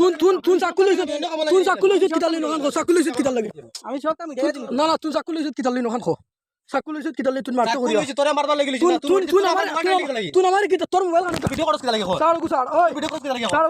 তুন তুন তুন চাকু লৈছ তুন চাকু লৈছ কিতালি নখান খো চাকু লৈছ কিতাল লাগে। আমি সব কাম না না তুন চাকু লৈছ কিতালি নখান খো। চাকু লৈছ কিতালি তুন মারতে চাকু তোরে মারবার লাগি তুন তুন তুন আমার আমার মারবার লাগি তুন আমার কিতা তোর মোবাইল কানে ভিডিও করছ কিটা লাগি সাড় ওই ভিডিও করছ কিটা লাগি সাড়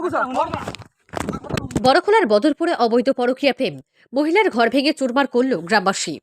বড়খোলার বদরপুরে অবৈধ পরকীয়া প্রেম মহিলার ঘর ভেঙে চুরমার করল গ্রামবাসী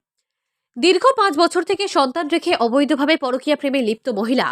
দীর্ঘ পাঁচ বছর থেকে সন্তান রেখে অবৈধভাবে পরকীয়া প্রেমে লিপ্ত মহিলা।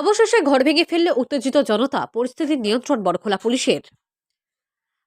অবশেষে ঘর ভেঙে ফেললে উত্তেজিত জনতা। পরিস্থিতির নিয়ন্ত্রণ বরখোলা পুলিশের।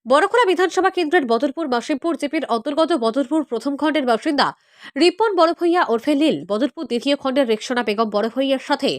বড়খোলা বিধানসভা কেন্দ্রের বদরপুর মাসিমপুর জেপির অন্তর্গত বদরপুর প্রথম খণ্ডের বাসিন্দা রিপন বড়ভইয়া ওরফে লীল বদরপুর দ্বিতীয় খণ্ডের রেকসোনা বেগম বড়ভইয়ার সাথে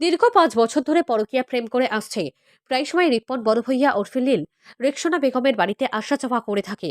দীর্ঘ পাঁচ বছর ধরে পরকীয়া প্রেম করে আসছে। প্রায় সময় রিপন বড়ভইয়া ওরফে লীল রেকসোনা বেগমের বাড়িতে আসা যাওয়া করে থাকে।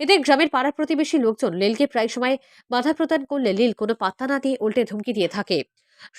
এতে গ্রামের পাড়া প্রতিবেশী লোকজন লীলকে প্রায় সময় বাধা প্রদান করলে লীল কোনো পাত্তা না দিয়ে উল্টে ধুমকি দিয়ে থাকে।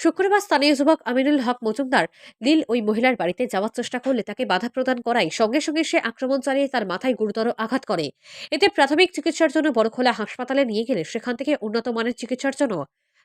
শুক্রবার স্থানীয় যুবক আমিনুল হক মজুমদার লীল ওই মহিলার বাড়িতে যাওয়ার চেষ্টা করলে তাকে বাধা প্রদান করায় সঙ্গে সঙ্গে সে আক্রমণ চালিয়ে তার মাথায় গুরুতর আঘাত করে। এতে প্রাথমিক চিকিৎসার জন্য বড়খোলা হাসপাতালে নিয়ে গেলে সেখান থেকে উন্নত মানের চিকিৎসার জন্য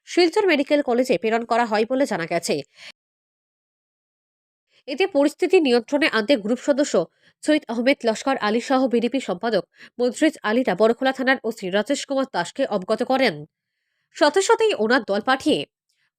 শিলচর মেডিকেল কলেজে প্রেরণ করা হয় বলে জানা গেছে। এতে পরিস্থিতি নিয়ন্ত্রণে আনতে গ্রুপ সদস্য সৈয়দ আহমেদ লস্কর আলী সহ বিডিপি সম্পাদক মদ্রিজ আলীরা বড়খোলা থানার ওসি রাজেশ কুমার দাসকে অবগত করেন। সাথে সাথেই ওনার দল পাঠিয়ে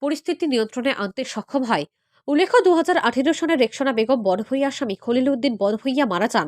পরিস্থিতি নিয়ন্ত্রণে আনতে সক্ষম হয়। উল্লেখ্য দু হাজার আঠেরো সনে রেকসোনা বেগম বড়ভইয়ার স্বামী খলিল উদ্দিন বড়ভইয়া মারা যান।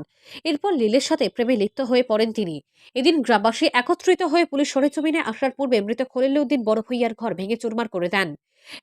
এরপর লীলের সাথে প্রেমে লিপ্ত হয়ে পড়েন তিনি। এদিন গ্রামবাসী একত্রিত হয়ে পুলিশ সরেজমিনে আসার পূর্বে মৃত খলিল উদ্দিন বড়ভইয়ার ঘর ভেঙে চুরমার করে দেন।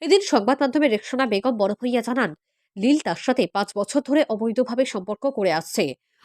এদিন সংবাদ মাধ্যমে রেকসোনা বেগম বড়ভইয়া জানান, লীল তার সাথে পাঁচ বছর ধরে অবৈধভাবে সম্পর্ক করে আসছে।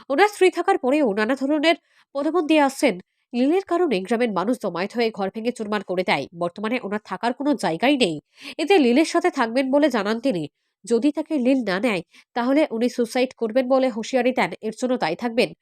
ওনার স্ত্রী থাকার পরেও নানা ধরনের পদবন দিয়ে আসছেন। লীলের কারণে গ্রামের মানুষ জমায়েত হয়ে ঘর ভেঙে চুরমার করে দেয়। বর্তমানে ওনার থাকার কোনো জায়গাই নেই। এতে লীলের সাথে থাকবেন বলে জানান তিনি। যদি তাকে লীল না নেয়, তাহলে উনি সুসাইড করবেন বলে হুঁশিয়ারি দেন। এর জন্য দায়ী থাকবেন।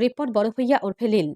রিপন বড়ভইয়া ওরফে লীল।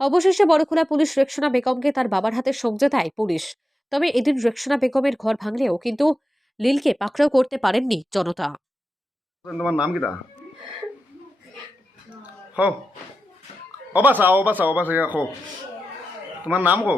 অবশেষে বড়খোলা পুলিশ রেকসোনা বেগমকে তার বাবার হাতে সমঝে দেয় পুলিশ। তবে এদিন রেকসোনা বেগমের ঘর ভাঙলেও কিন্তু লীলকে পাকড়াও করতে পারেননি জনতা। তোমার নাম হ অবাসা অবাসা অবাসা খ তোমার নাম কো?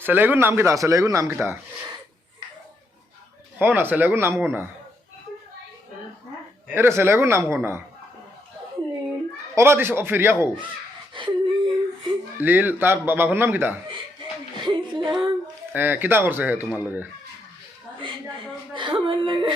ছেলেগুর নাম কিটা ছেলেগুর নাম কিটা হ না ছেলেগুর নাম কো না? এরে ছেলেগুর নাম কো না? অবা দিছ অ ফিরিয়া কো। লীল তার বাবার নাম এ কিটা করছে হে তোমার লগে আমার লাগে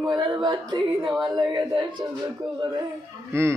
মরার বাদ থেকে আমার লাগে তার সম্পর্ক করে। হুম।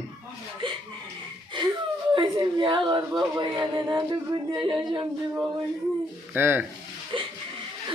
হয়েছে বিয়া করব বইয়ানে না টুকু দিয়ে সম্পর্ক করছি হ্যাঁ।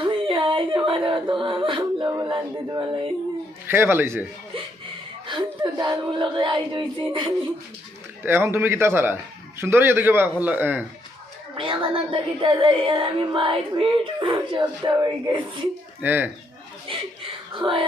আমি আই আমার দোকান হামলা বলান দিতে পারলাইছি খেয়ে ফেলাইছে? তো তার মূলকে আই তো এখন তুমি কিতা ছাড়া সুন্দরী এদিকে বা হ্যাঁ। আমার নাম তো কিতা যাই আমি মায়ের পিঠ সপ্তাহ হয়ে গেছি হ্যাঁ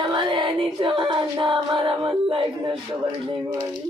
আমার এনি তো না আমার আমার লাইফ নষ্ট করে দেখব আমি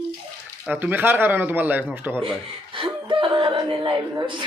তুমি কার কারণে তোমার লাইফ নষ্ট করবা? তার কারণে লাইফ নষ্ট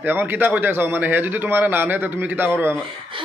তো এখন কিতা কইতে চাও? মানে হে যদি তোমার না আনে তুমি কিতা করবা?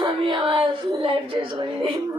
আমি আমার লাইফ শেষ করে দেখব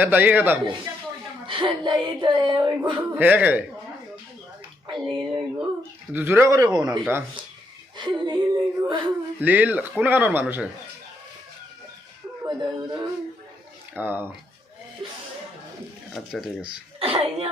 এর দায়ী কে? থাকব নাই তো হইব হে কে জোরে করে কো নামটা লিল কোন বদল আহ আচ্ছা ঠিক আছে।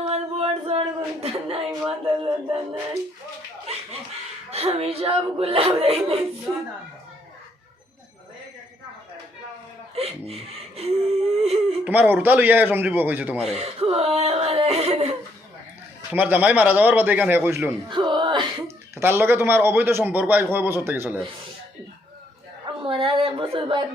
আমার বড় সড় গুনতে নাই মাথা ব্যথা নাই। আমি রেখেছি তোমার হরুতা লইয়া হে সমজিব কইছে তোমারে। তোমার জামাই মারা যাওয়ার বাদে এখান হে কইছিলুন তার লগে তোমার অবৈধ সম্পর্ক আজ কয় বছর থেকে চলে।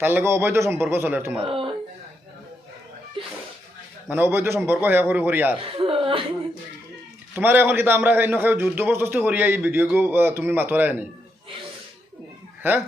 তার লগে অবৈধ সম্পর্ক চলে তোমার। মানে অবৈধ সম্পর্ক হে করি করি আর তোমার এখন কিন্তু আমরা অন্য কেউ যুদ্ধ বস্তস্তি করিয়া এই ভিডিও তুমি মাতরা আনি। হ্যাঁ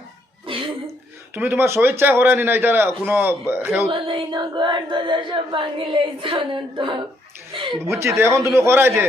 তুমি তোমার স্বেচ্ছা করে আনি না এটা কোনো বুঝছি তো, এখন তুমি করাই যে।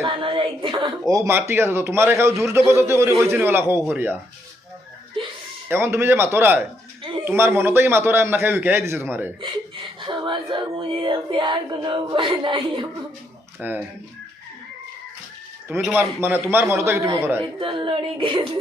ও মাত ঠিক আছে তো, তোমার কেউ জোর জবরদস্তি করে কইছি ওলা কৌ করিয়া এখন তুমি যে মাতরায় তোমার মনতে কি মাতরায় না কেউ শিকাই দিছে তোমারে আমার চোখ মুজি দেখছি আর কোনো উপায় নাই তুমি তোমার মানে তোমার মনতে কি তুমি করায় লড়ি গেছে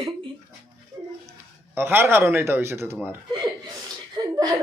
কার এটা হয়েছে তো তোমার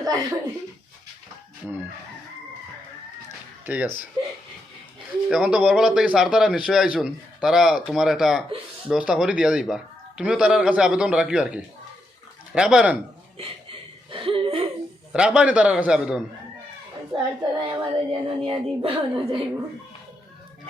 তার কারণে ঠিক আছে। এখন তো বরফলার থেকে স্যার তারা নিশ্চয়ই আইসুন। তারা তোমার একটা ব্যবস্থা করে দিয়া যাইবা তুমিও তারার কাছে আবেদন রাখিও আর কি। রাখবা না? রাখবা নি তারার কাছে আবেদন? তারা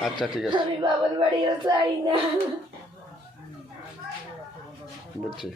আচ্ছা ঠিক আছে। আমি বাবার বাড়িও চাই না। বুঝছি